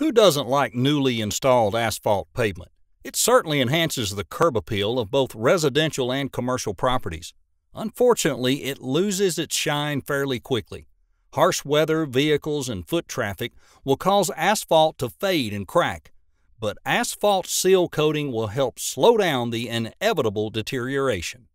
Who doesn't like newly installed asphalt pavement? It certainly enhances the curb appeal of both residential and commercial properties. Unfortunately, it loses its shine fairly quickly. Harsh weather, vehicles, and foot traffic will cause asphalt to fade and crack, but asphalt seal coating will help slow down the inevitable deterioration.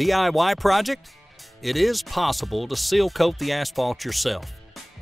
DIY project? It is possible to seal coat the asphalt yourself.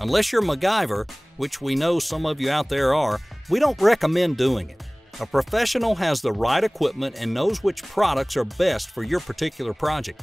Unless you're MacGyver, which we know some of you out there are, we don't recommend doing it. A professional has the right equipment and knows which products are best for your particular project.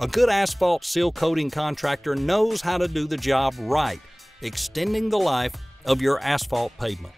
A good asphalt seal coating contractor knows how to do the job right, extending the life of your asphalt pavement.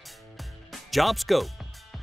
Job scope.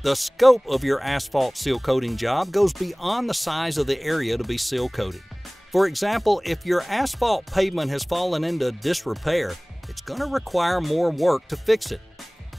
The scope of your asphalt seal coating job goes beyond the size of the area to be seal coated. For example, if your asphalt pavement has fallen into disrepair, it's going to require more work to fix it.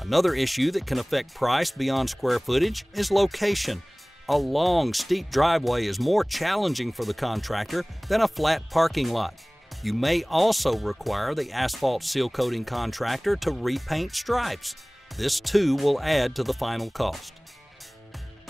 Another issue that can affect price beyond square footage is location. A long, steep driveway is more challenging for the contractor than a flat parking lot. You may also require the asphalt seal coating contractor to repaint stripes. This too will add to the final cost.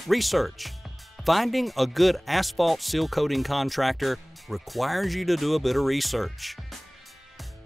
Research. Finding a good asphalt seal coating contractor requires you to do a bit of research.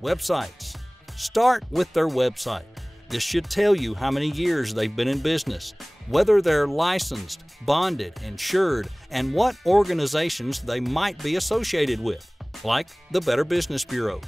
Websites. Start with their website. This should tell you how many years they've been in business, whether they're licensed, bonded, insured, and what organizations they might be associated with, like the Better Business Bureau.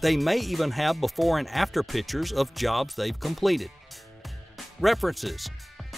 They may even have before and after pictures of jobs they've completed. References.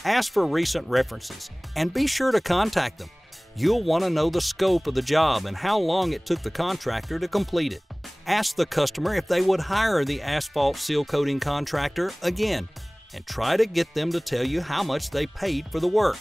Ask for recent references and be sure to contact them. You'll want to know the scope of the job and how long it took the contractor to complete it. Ask the customer if they would hire the asphalt seal coating contractor again and try to get them to tell you how much they paid for the work,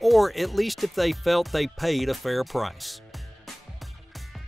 or at least if they felt they paid a fair price.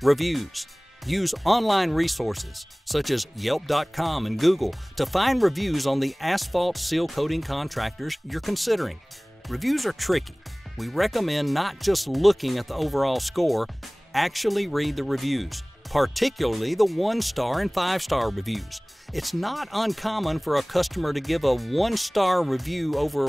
Reviews. Use online resources such as Yelp.com and Google to find reviews on the asphalt seal coating contractors you're considering. Reviews are tricky. We recommend not just looking at the overall score, actually read the reviews, particularly the one star and five star reviews. It's not uncommon for a customer to give a one star review over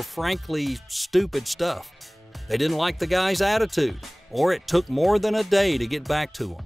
frankly stupid stuff. They didn't like the guy's attitude, or it took more than a day to get back to him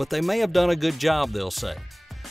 but they may have done a good job, they'll say.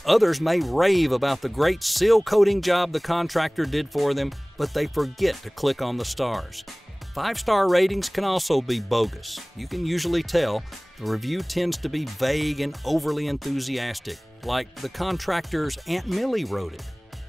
Others may rave about the great seal coating job the contractor did for them, but they forget to click on the stars. Five star ratings can also be bogus. You can usually tell the review tends to be vague and overly enthusiastic, like the contractor's Aunt Millie wrote it.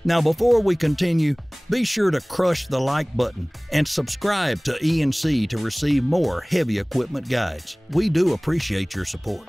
Now, before we continue, be sure to crush the like button and subscribe to E&C to receive more heavy equipment guides. We do appreciate your support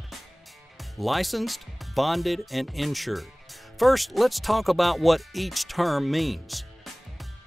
licensed, bonded, and insured. First, let's talk about what each term means.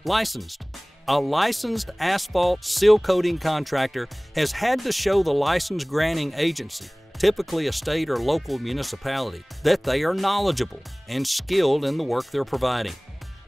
Licensed. A licensed asphalt seal coating contractor has had to show the license granting agency, typically a state or local municipality, that they are knowledgeable and skilled in the work they're providing.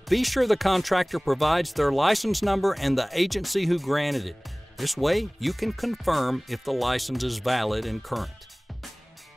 Be sure the contractor provides their license number and the agency who granted it. This way, you can confirm if the license is valid and current.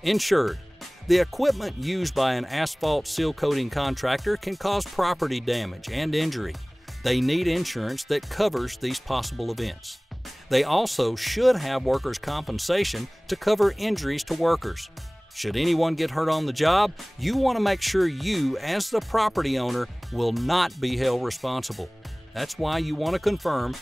Insured. The equipment used by an asphalt seal coating contractor can cause property damage and injury. They need insurance that covers these possible events. They also should have workers' compensation to cover injuries to workers. Should anyone get hurt on the job, you want to make sure you, as the property owner, will not be held responsible. That's why you want to confirm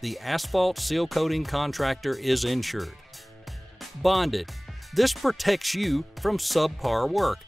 the asphalt seal coating contractor is insured. Bonded. This protects you from subpar work.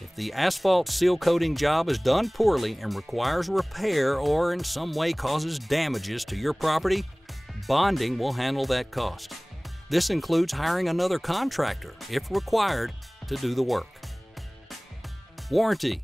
If the asphalt seal coating job is done poorly and requires repair or in some way causes damages to your property, bonding will handle that cost. This includes hiring another contractor, if required, to do the work. Warranty.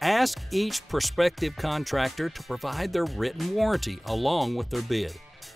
Ask each prospective contractor to provide their written warranty along with their bid.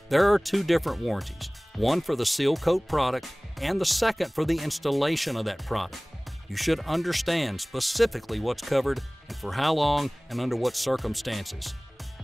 There are two different warranties, one for the seal coat product and the second for the installation of that product. You should understand specifically what's covered and for how long and under what circumstances.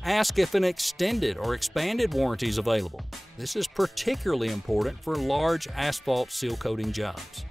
Ask if an extended or expanded warranty is available. This is particularly important for large asphalt seal coating jobs.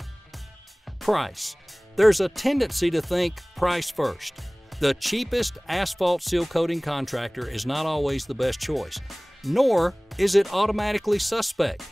Price. There's a tendency to think price first. The cheapest asphalt seal coating contractor is not always the best choice, nor is it automatically suspect.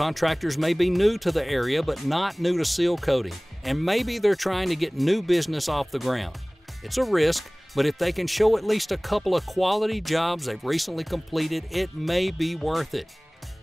Contractors may be new to the area but not new to seal coating, and maybe they're trying to get new business off the ground. It's a risk, but if they can show at least a couple of quality jobs they've recently completed, it may be worth it.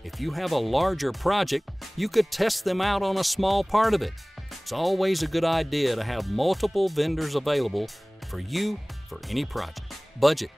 If you have a larger project, you could test them out on a small part of it. It's always a good idea to have multiple vendors available for you for any project. Budget.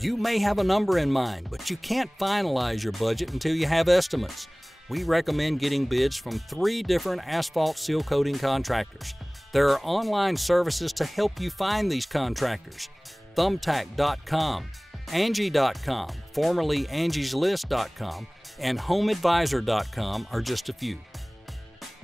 You may have a number in mind, but you can't finalize your budget until you have estimates. We recommend getting bids from three different asphalt seal coating contractors. There are online services to help you find these contractors. Thumbtack.com, Angi.com, formerly Angie'sList.com, and HomeAdvisor.com are just a few.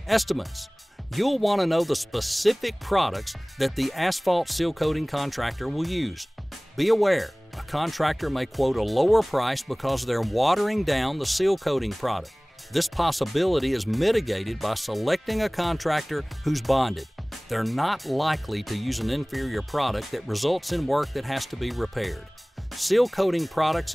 Estimates. You'll want to know the specific products that the asphalt seal coating contractor will use. Be aware, a contractor may quote a lower price because they're watering down the seal coating product. This possibility is mitigated by selecting a contractor who's bonded. They're not likely to use an inferior product that results in work that has to be repaired. Seal coating products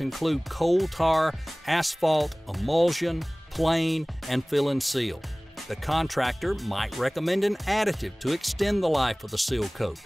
include coal tar, asphalt, emulsion, plane, and fill and seal. The contractor might recommend an additive to extend the life of the seal coat.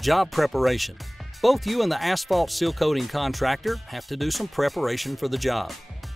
Job preparation. Both you and the asphalt seal coating contractor have to do some preparation for the job.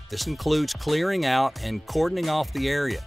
This includes clearing out and cordoning off the area.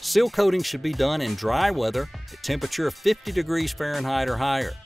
Seal coating should be done in dry weather at temperature of 50 degrees Fahrenheit or higher.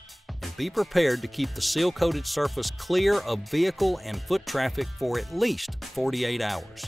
And be prepared to keep the seal coated surface clear of vehicle and foot traffic for at least 48 hours.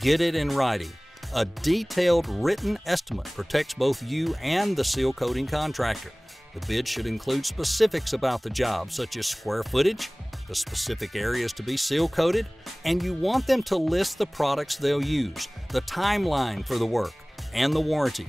Get it in writing. A detailed written estimate protects both you and the seal coating contractor. The bid should include specifics about the job, such as square footage, the specific areas to be seal coated, and you want them to list the products they'll use, the timeline for the work, and the warranty.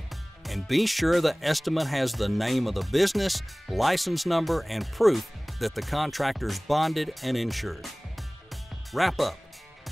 And be sure the estimate has the name of the business, license number, and proof that the contractor is bonded and insured. Wrap up.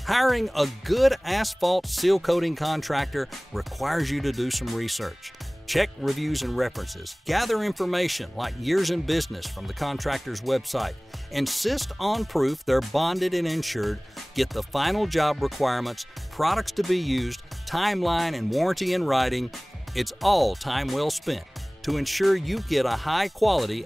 Hiring a good asphalt seal coating contractor requires you to do some research. Check reviews and references. Gather information like years in business from the contractor's website. Insist on proof they're bonded and insured. Get the final job requirements, products to be used, timeline, and warranty in writing. It's all time well spent to ensure you get a high quality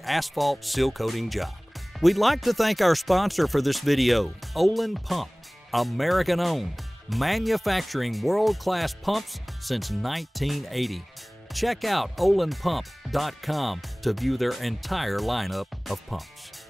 asphalt seal coating job. We'd like to thank our sponsor for this video, Olin Pump. American owned, manufacturing world class pumps since 1980. Check out olinpump.com to view their entire lineup of pumps.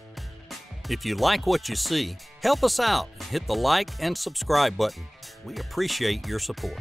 If you like what you see, help us out and hit the like and subscribe button. We appreciate your support.